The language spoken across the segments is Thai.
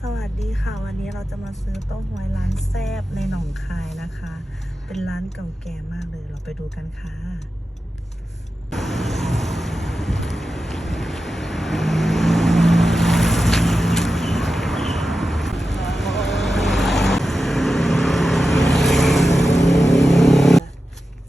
สวัสดีค่ะ วันนี้เราจะมาซื้อเต้าหวยร้านแซบในหนองคายนะคะ เป็นร้านเก่าแก่มากเลย เราไปดูกันค่ะ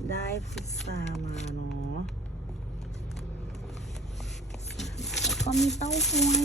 ไดฟิซามาเนาะก็มีเต้าหู้ให้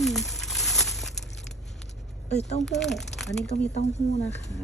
เอ้ยเต้าหู้ อันนี้ก็มีเต้าหู้นะคะ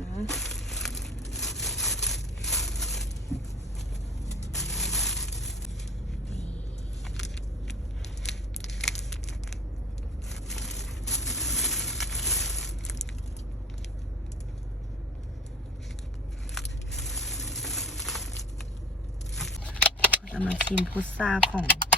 จะมาชิมพุทราของ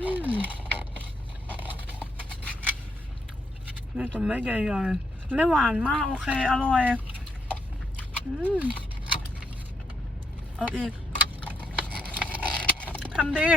นี่แต่ไม่ใหญ่ๆไม่หวานมาก โอเค อร่อย อืมเอาอีกทำดี